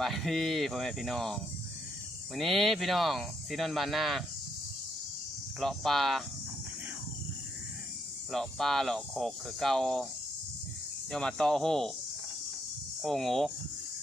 บายดีพ่อแม่พี่น้อง วันนี้พี่น้องซีนอนบานหน้าเลาะปลาเลาะปลาเลาะโขกคือเกาเดี๋ยวมาต่อโหโหโง่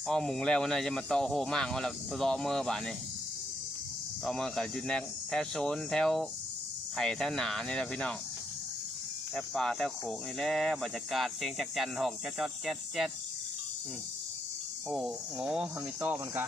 อ้อมุงแล้ววันนี้จะมาต่อโหมั่งเอาละต่อเมื่อบาทนี่ต่อเมื่อกับจุดแนกแถวโซนแถวไห่แถวหนานี่แหละพี่น้องแถวปลาแถวโขกนี่แหละบรรยากาศเสียงจักจันทร์หอกจ๊ดจ๊ดแจ๊ดแจ๊ดอืม โอ้โง่มันมีโต้มันกะ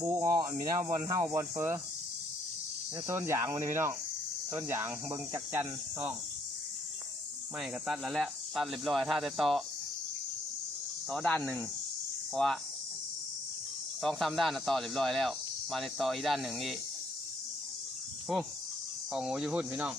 บูงอมีแนวบอลเท่าบอลเฟอร์นี่ต้นยางมันนี่พี่น้องต้นยางเบิงจักจันน้องไม่ก็ตัดแล้วแหละตัดเรียบร้อยถ้าได้ต่อต่อด้านหนึ่งเพราะว่าสองสามด้านน่ะต่อเรียบร้อยแล้ว มาในต่ออีกด้านหนึ่งนี่โอ้ของโง่จะพูดพี่น้อง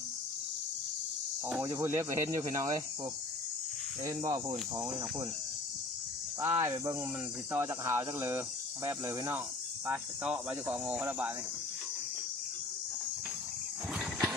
ของโง่จะพูดเล็บไปเห็นอยู่พี่น้องเอ้ยโอ้เห็นบ่อพูนของนี่น้องพูน ไปไปเบิ้งมันติดต่อจากหาวจากเลยแบบเลยพี่น้องไปต่อไปจะของโง่เขาละบาทนี่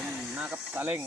นหน้ากับตาเล่ง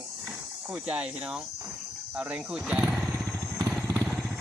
คู่ใจพี่น้องตาเร่งคู่ใจ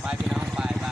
ไปพี่น้องไปไป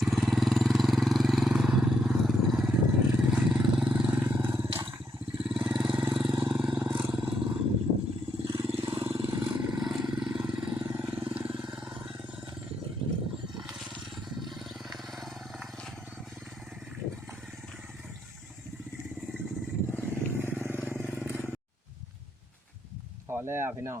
ถอ ดแล้วพี่น้อง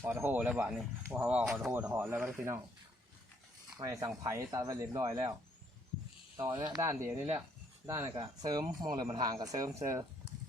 ถอดโหแล้วบ้าทนี่ว่าเขาว่าถอดโหถอดแล้วก็พี่น้องไม่สั่งไผ่ตัดไปเรียบร้อยแล้วต่อแล้วด้านเดียวนี่แหล้วด้านนั้ก็เสริมมองเลยมันห่างกับเสริมเซอร์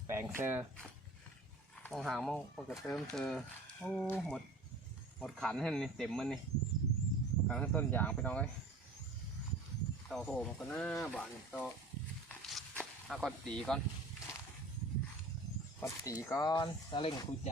แปลงเซอร์มองห่างมองก็เสริมเซอร์โอ้หมดหมดขันเห็นนี่เต็มมันนี่ขันทั้งต้นยางพี่น้องเอ้ต่อโหมันก็หน้าบาทนี่ต่อเอาก่อนตีก่อน ก่อนตีก่อนจะเร่งคูใจ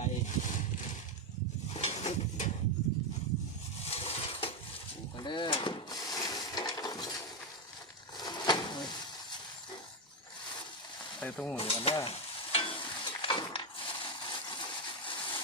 ดูกันเด้อใส่ถุงมือกันเด้อ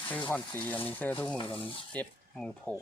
ซื้อคอนสีมีเสื้อถุงมือมันเจ็บมือผง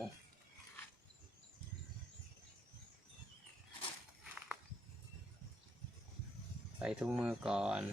ใส่ถุงมือก่อน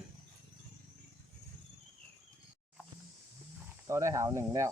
ก็ได้หาวหนึ่งแล้ว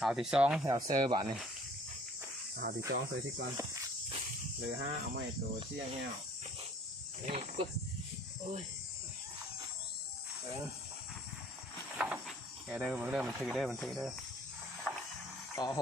หาวที่สองหาวเซอร์บาทนี่หาวที่สองเซอร์ที่ก่อนเหลือห้าเอาไม่ตัวเชี่ยงเงี้ยวนี่ปึ๊บโอ้ยเออแกเด้อมันเด้อมันถือเด้อมันถือเด้อต่อโห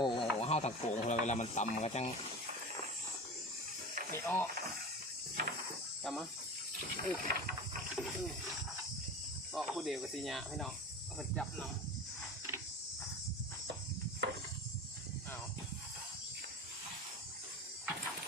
ห้าวถักโกงเราเวลามันตำมันก็จังนี่อ้อจำมั้ยเออเออต่อคู่เดียวกับสีญาพี่น้องเอาไปจับน้องเอา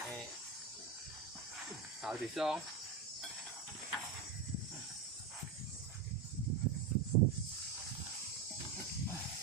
เอ้ ขาสีซอง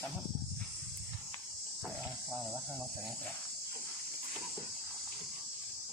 จำครับวางเลยว่าข้างนอกแสงแสง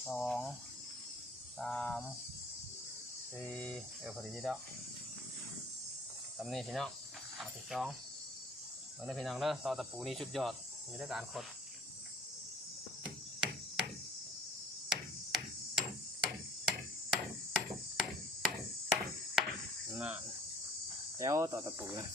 สองสามสี่เออพอดีดีแล้วตำนี้พี่น้องเอาที่สองเอาเลยพี่น้องเด้อต่อตะปูนี่ชุดยอดมีด้วยการคด นั่นแล้วต่อตะปูนะ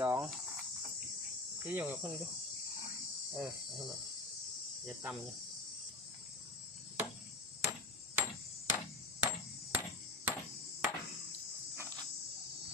สองที่อยู่กับคนดูเออเอาขึ้นมาอย่าต่ำเนี่ย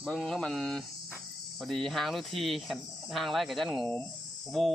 เบิ้งก็มันพอดีห้างทุกทีขันห้างไรกับจันงูบู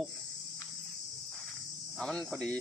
เอามันพอดี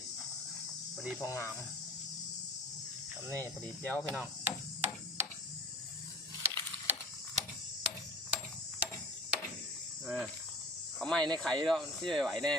พอดีพองามทำนี่พอดีเจ้าพี่น้อง เขาไม่ในไข่แล้วที่ไหวแน่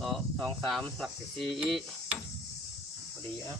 ต่อสองสามหลักสี่อีพอดีอะ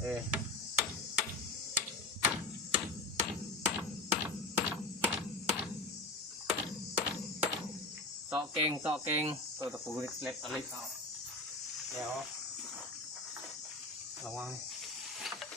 เออต่อเก่งต่อเก่งตัวตะปูเล็กๆอะไรเอาเดี๋ยวระวัง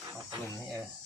เอาตรงนี้เออ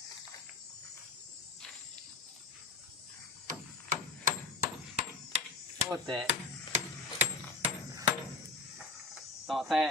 โอ้แตะต่อแตะ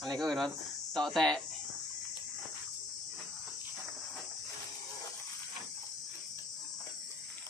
อันนี้ก็คือว่าต่อแตะ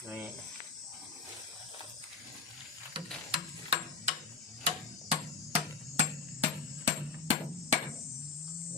นี่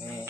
นี่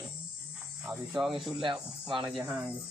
เอาที่จองที่สุดแล้ววางในจะห่างอยู่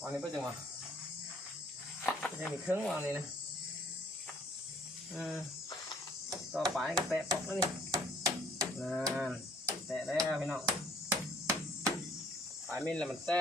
วางนี้ก็จะมาจะมีเครื่องวางนี่นะ ต่อไปก็แตะปอกแล้วนี่นั่นแตะแล้วพี่น้องปลายมินแล้วมันแตะ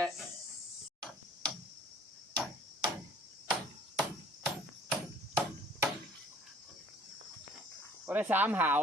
ก็ได้สามหาว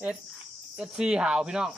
เอสเอสซีหาวพี่น้อง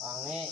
ฝั่งนี้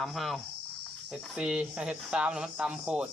ามห้าวเห็ดสี่เห็ดสามแล้วมันตำโพด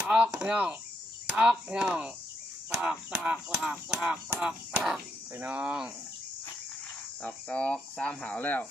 ตอกน้องตอกน้องตอกตอกตอกตอกตอกตอกพี่น้องตอกตอกสามหาวแล้ว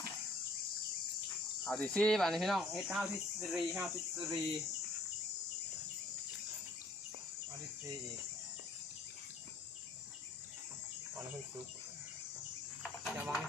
เอาที่สี่บ้านนี้พี่น้องเห็ดข้าวที่สี่ข้าวที่สี่เอาที่สี่อีก วันนี้ซุปจะวาง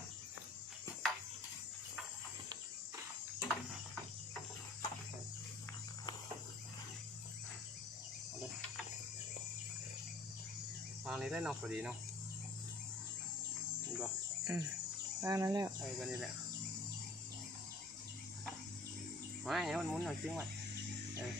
วางนี้ได้นอกพอดีเนาะนี่ก็อืมวางนั้นแล้วเออวันนี้แหละไม่ให้มันหมุนหน่อยซิงไว้เออ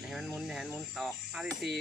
ให้มันหมุนให้มันหมุนตอกอาทีสี่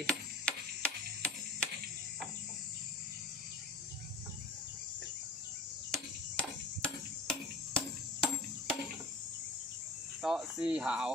สี่หาว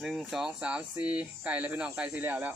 หนึ่งสองสามสี่ไก่เลยพี่น้องไก่สี่แล้วแล้ว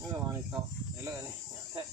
นี่ระวังในโต๊ะเดี๋ยวเลยนี่เนี่ยแทะ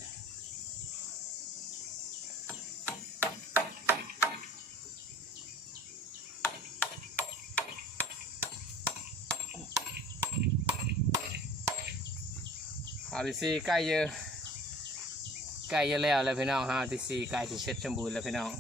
หาวที่สี่ไก่เยอะไก่เยอะแล้วแล้วพี่น้องหาวที่สี่ไก่ที่เสร็จสมบูรแล้วพี่น้อง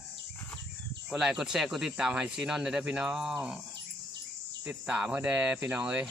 ดไลค์กดแชร์กดติดตามให้ซีนอนได้พี่น้อง ติดตามเพื่อได้พี่น้องเลย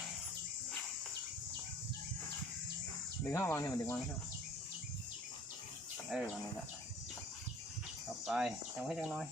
ดึงเข้าวางนี่มันดึงวางเข้าเออวางนี่ละเข้าไปจังให้จังน้อย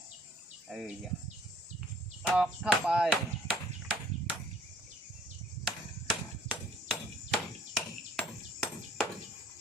เอออย่าตอกเข้าไป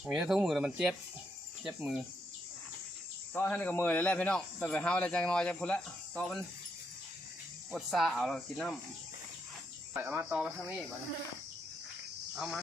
มีแต่ทุกมือแต่มันเจ็บ เจ็บมือ ต่อท่านก็มือเลยแหละพี่น้องแต่ไปห้าอะไรจังน้อยจะพุ่นละต่อมันอดซาเอาเรากินน้ำไปเอามาต่อมาทางนี้ก่อนเอามา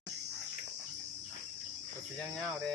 กดสียงเงาเด้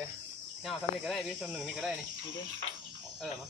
เงาทำนี่ก็ได้พี่ส่วนหนึ่งนี่ก็ได้นี่เด้เออมา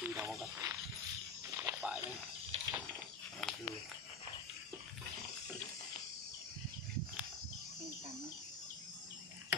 สีเราก็ปลายมันเอาดู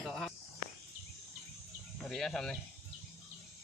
ต่อครับ สวัสดีครับทำเลย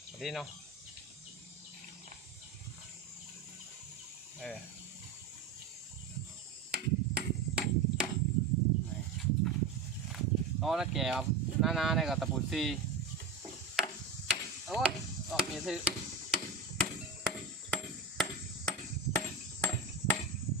สวัสดีเนาะเอออ๋อแล้วแกครับหน้าๆเนี่ยกับตะปูซีโอ้ยออกมีซื้อ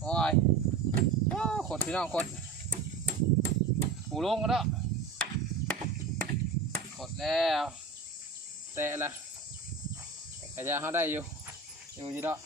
โอ้ยโอ้ขดพี่น้องขดปูลงก็ได้ขดแล้ว เตะละกระยาเขาได้อยู่ อยู่จีดอก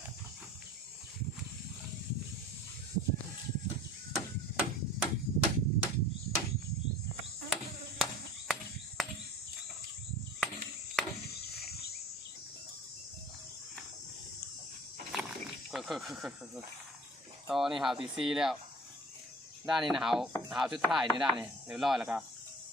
ตอนนี้หาวตีซีแล้ว ด้านนี้นะหาวหาวชุดท้ายนี่ด้านนี้เรียบร้อยแล้วครับ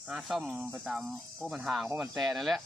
หาซ่อมไปตามพวกมันห่างพวกมันแตะนั่นแหละ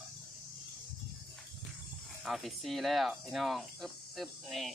เอาฟิซี่แล้วพี่น้องอึ๊บอึ๊บนี่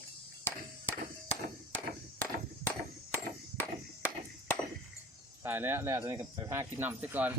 ตายแล้วแล้วตัวนี้ก็ไปพากินน้ำซะก่อน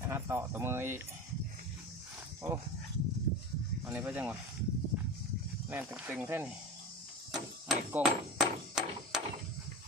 นะฮะต่อตัวมืออีกโอ้อันนี้ไปจังหวะแน่นตึงๆแท่นี่ไม่กง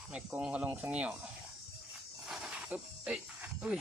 ไม่กงเขาลงเสงี่ยวอึ๊บเอ้ยอุ้ย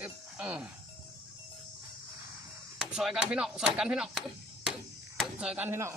อึ๊บอืม ซอยกันพี่น้องซอยกันพี่น้องซอยกันพี่น้อง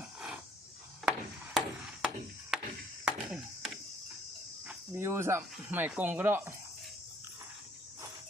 วิวสับไม่กงก็ได้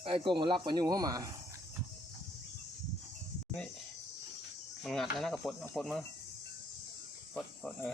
ไอ้กงมันรักมันอยู่เข้ามานี่มันงัดแล้วนะกระปดกระปดมือปดปดเออ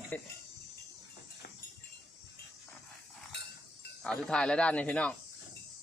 เอาสุดท้ายแล้วด้านนี้พี่น้อง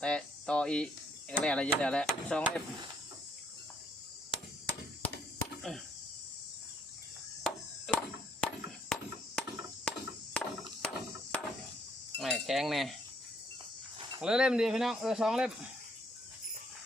แต่ต่ออีกอะไรอะไรเยอะแล้วแหละสองเอฟไม่แข็ งแน่เลือเล่มดีพี่น้องเออสองเล่ม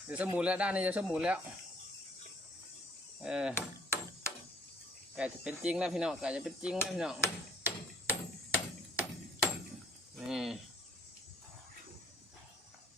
เดี๋ยวสมุนแล้วด้านนี้จะสมุนแล้ว เออไก่จะเป็นจริงแล้วพี่น้องไก่จะเป็นจริงแล้วพี่น้องนี่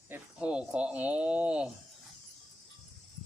เอ็ดโหเคาะโง่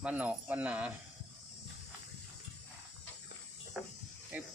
บ้านนอกบ้านหนาเอ็บ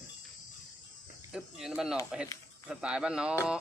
อึบอยู่ในบ้านนอกเฮ็ดสไตล์บ้านนอก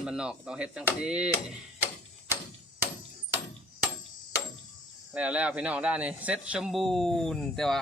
คนบ้านนอกต้องเฮ็ดจังซี่ แล้วแล้วพี่น้องได้นนี้เซ็ตสมบูรณ์ แต่ว่า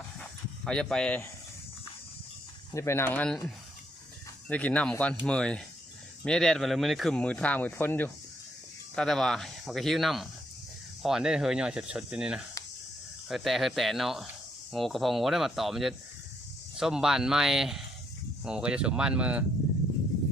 เขาจะไปจะไปนั่งอันจะกินน้ำก่อนเมยมีแดดไปเลยไม่ได้ขึ้นมือผ้ามือพ้นอยู่ถ้าแต่ว่ามันก็หิ้วน้ำห่อนได้เฮยย่อยสดๆอยู่นี่นะเฮยแต่เฮยแต่เนาะงูกระพองงูได้มาต่อมันจะส้มบ้านใหม่งูก็จะสมบ้านมือ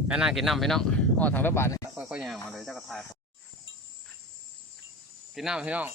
แม่นากินน้ำพี่น้อง อ้อทางรถบาทนี่ค่อยๆยางมาเลยเจ้ากระทายกินน้ำพี่น้อง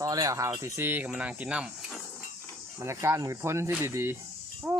ต่อแล้วหาวทีซี่กับมานางกินน้ำบรรยากาศมืดพ้นที่ดีๆโอ้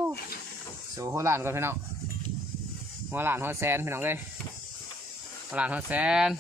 สู่หัวหลานก่อนพี่น้องหัวหลานหัวแซนพี่น้องเลยตลาดฮอดแซน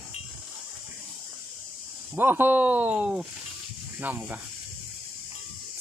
โว้โหน้ำกะ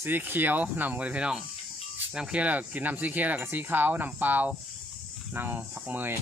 สีเขียวน้ำกันเลยพี่น้องน้ำเขียวแล้วกินน้ำสีเขียวแล้วก็สีขาวน้ำเปล่านั่งผักเมย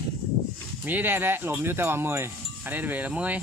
มีแดดแดดลมอยู่แต่ว่าเมยอันนี้เวลาเมย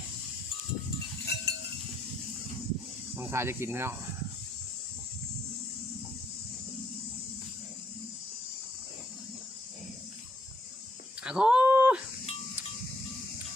มึงขายจะกินพี่น้องอะโก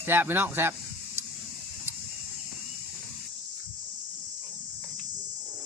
แซ่บพี่น้องแซ่บ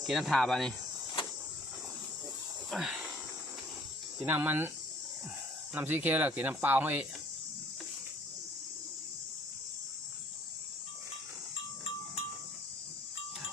กินน้ำทาบะนี่กินน้ำมันน้ำซีเคียวแล้วกินน้ำเปล่าให้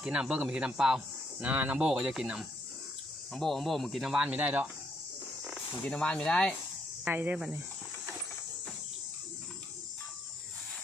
กินน้ำเบิ้งก็ไม่กินน้ำเปล่านะน้ำโบก็จะกินน้ำน้ำโบน้ำโบมึงกินน้ำหวานไม่ได้ดอกมึงกินน้ำหวานไม่ได้ไก่ได้บัดนี้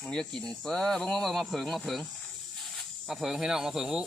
มึงจะกินเฟ้อเบิ่งว่ามาเผิงมาเผิงมาเผิงพี่น้องมาเผิงวุ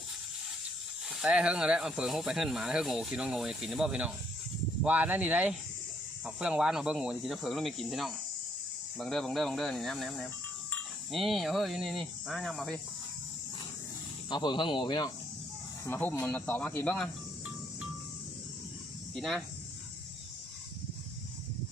แต่เฮิงอะไรมาเผิงวุไปเฮิงหมาเฮิงงูกินน้องงูอย่ากินนะบ่พี่น้องหวานนั่นนี่ได้เอาเครื่องหวานมาเบิ่งงูอย่ากินจะเผิงแล้วไม่กินพี่น้องเบิ่งเด้อเบิ่งเด้อเบิ่งเด้อนี่แนมแนมแนมนี่เอาเฮ้ยอยู่นี่นี่มายังมาพี่ มาเผิงเฮิงงูพี่น้อง มาหุ้มมันมาต่อมากินบ้างอะกินนะ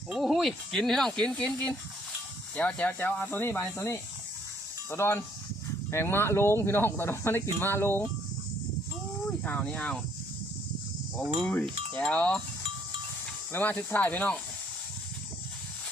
โอ้โหยกินพี่น้องกินกินกินแจ้วแจ้วแจ้วเอาตัวนี้ไปตัวนี้ตัวดอนแหงมาลงพี่น้องตัวดอนได้กินมาลงอุ้ยเอานี่เอาโอ้ยแจ้วแล้วมาชุดท้ายพี่น้อง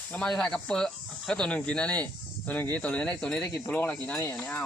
แล้วมาชุดท้ายกับเปอะถ้าตัวหนึ่งกินนะนี่ตัวหนึ่งกินตัวนี้ได้ตัวนี้ได้กินตัวลงอะไรกินนะนี่อันนี้เอา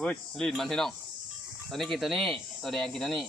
เฮ้ยรีดมันพี่น้องตัวนี้กินตัวนี้ ตัวแดงกินตัวนี้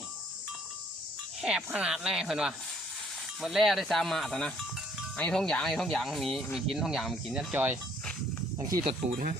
แคบขนาดแรกเห็นปะหมดแล้วได้สามมาตนะไอ้ท้องหยางไอ้ท้องหยางมีมีกินท้องหยางมีกินยัดจอยทั้งขี้ตดปูนฮะ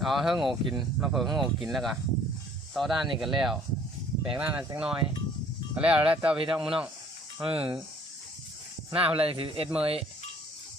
เอาเฮ้งโง่กินมาเพิ่งเฮ้งโง่กินแล้วกันต่อด้านนี้กันแล้วแปลงด้ากันสักหน่อยก็แล้วแล้วเจ้าพี่น้องมึงน้องเออหน้าอะไรคือเอ็ดเมย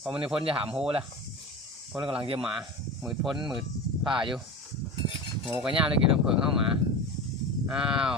พอมันพ้นจะหามโฮแล้ว พนกำลังเยี่ยมหมาหมืดพ้นหมืดผ้าอยู่โง่ก็ย่าเลยกินน้ำเผือกเข้าหมาอ้าว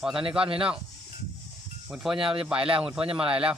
พอตอนนี้ก้อนพี่น้องหุ่นพ้นยาจะไปแล้วหุ่นพ้นจะมาอะไรแล้ว